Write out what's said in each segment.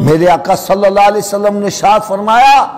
मेरे आका सल्लल्लाहु अलैहि वसल्लम ने शाद फरमाया,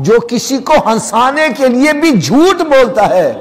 जो किसी को हंसाने के लिए भी झूठ बोलता है,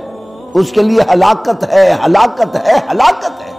उसके लिए हलाकत है हलाकत है हलाकत है।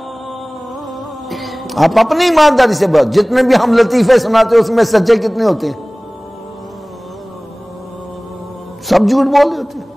आप अपनी ईमानदारी से बात जितने भी हम लतीफे सुनाते हैं, उसमें सच्चे कितने होते हैं? सब झूठ बोल रहे होते हैं।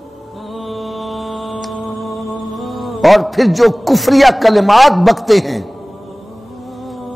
और फिर जो कुफरिया कलिमात बकते हैं,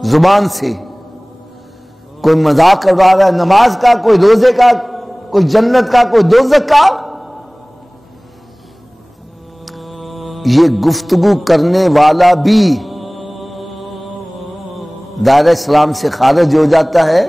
ज़ुबान से कोई मज़ाक करवा रहा है, नमाज़ का, कोई रोज़े का, कोई जन्नत का, कोई दोजक का? ये गुफ्तगु करने वाला भी दायरा इस्लाम से खारिज हो जाता है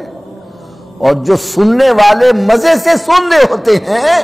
और जो सुनने वाले मज़े से सुन रहे होते हैं,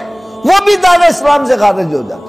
वो भी दायरा इस्लाम से खारिज हो जाते हैं।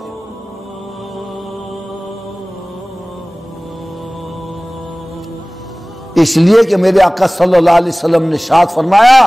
इसलिए कि मेरे आका सल्लल्लाहु अलैहि वसल्लम ने शाद फरमाया,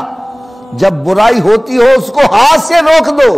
जब बुराई होती हो उसको हाथ से रोक दो।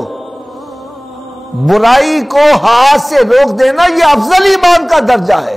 बुराई को हाथ से रोक देना यह अफजल ईमान का दर्जा है।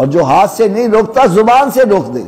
और जो हाथ से नहीं रोकता, ज़ुबान से रोक दे।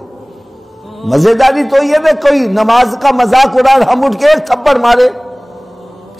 मजेदारी तो यह ना कोई नमाज़ का मज़ाक उड़ा हम उठ के एक थप्पड़ मारे।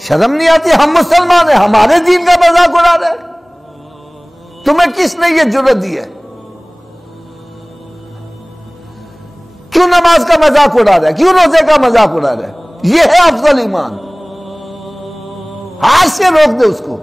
शर्म नहीं आती, हम मुसलमान हैं, हमारे दीन का मज़ाक उड़ा रहे तुम्हें किसने यह ज़रूरत दी है? क्यों नमाज़ का मज़ाक उड़ा रहा? है क्यों रोज़े का मज़ाक उड़ा रहा? है यह है अफजल ईमान। हाथ से रोक दे उसको।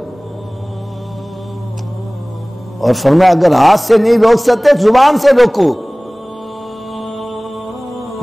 और फरमाया, अगर हाथ से नहीं रोक सकते, ज़ुबान से रोको।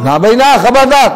ना भाई, ना, खबरदार।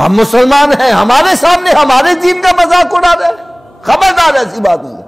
हम मुसलमान हैं, हमारे सामने हमारे दीन का मज़ाक उड़ा रहे खबरदार ऐसी बात नहीं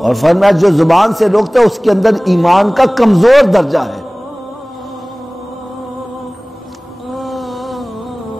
और फरमाया, जो ज़ुबान से रोकता है, उसके अंदर ईमान का कमज़ोर दर्जा है।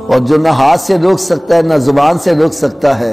और जो ना हाथ से रोक सकता है, ना ज़ुबान से रोक सकता है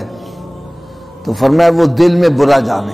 तो फरमाया वो दिल में बुरा जाने।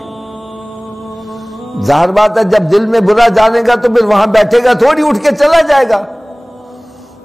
ज़ाहिर बात है, जब दिल में बुरा जानेगा तो फिर वहाँ बैठेगा, थोड़ी उठ के चला जाएगा।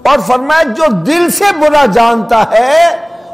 और फरमाया जो दिल से बुरा जानता है,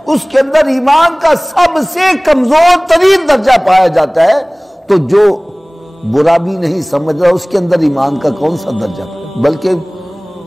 उसके अंदर ईमान का सबसे कमज़ोर तरीन दर्जा पाया जाता है तो जो बुरा भी नहीं समझ रहा, उसके अंदर ईमान का कौन सा दर्जा? बल्कि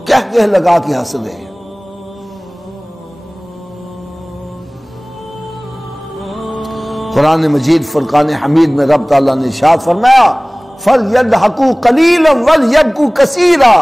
क्या कह लगा के हंस रहे कुरान मजीद, फुरकान हमीद में रब ताला ने शाद फरमाया फल यद हकू कलील वल यबकू कसीरा।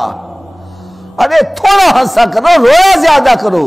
अरे थोड़ा हंसा करो, रोया ज़्यादा करो।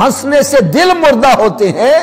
हंसने से दिल मुर्दा होते हैं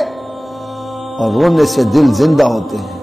और रोने से दिल ज़िंदा होते हैं।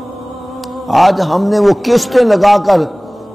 आज हमने वो किस्टें लगाकर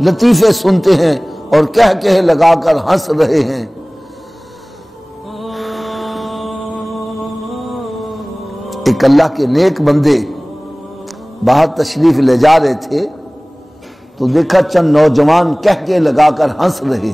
लतीफे सुनते हैं और कह कह लगाकर हंस रहे हैं। एक अल्लाह के नेक बंदे बाहर तशरीफ़ ले जा रहे थे तो देखा चंद नौजवान कह के लगाकर हंस रहे।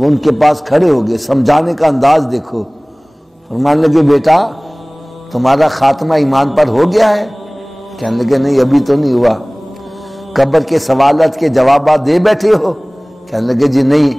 वो उनके पास खड़े हो गए। समझाने का अंदाज देखो। फरमान लगे, बेटा, तुम्हारा खात्मा ईमान पर हो गया है? कहने लगे, नहीं, अभी तो नहीं हुआ। कब्र के सवालत के जवाब दे बैठे हो? कहने लगे, जी नहीं।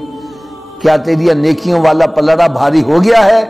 क्या तेरी नेकियों वाला पलड़ा भारी हो गया है?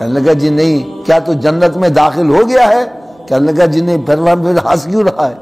कहने लगा, जी नहीं। क्या तू जन्नत में दाखिल हो गया है? कहने लगा जी नहीं फिर फिर हंस क्यों रहा है।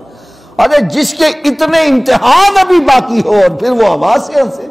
अरे जिसके इतने इम्तिहान अभी बाकी हो, और फिर वो आवाज़ से हंसे।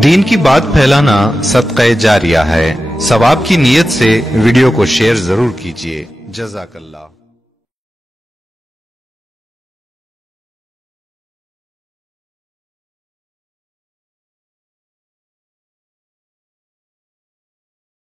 दीन की बात फैलाना सदक़ जारिया है। सवाब की नीयत से वीडियो को शेयर ज़रूर कीजिए। जजाकल्ला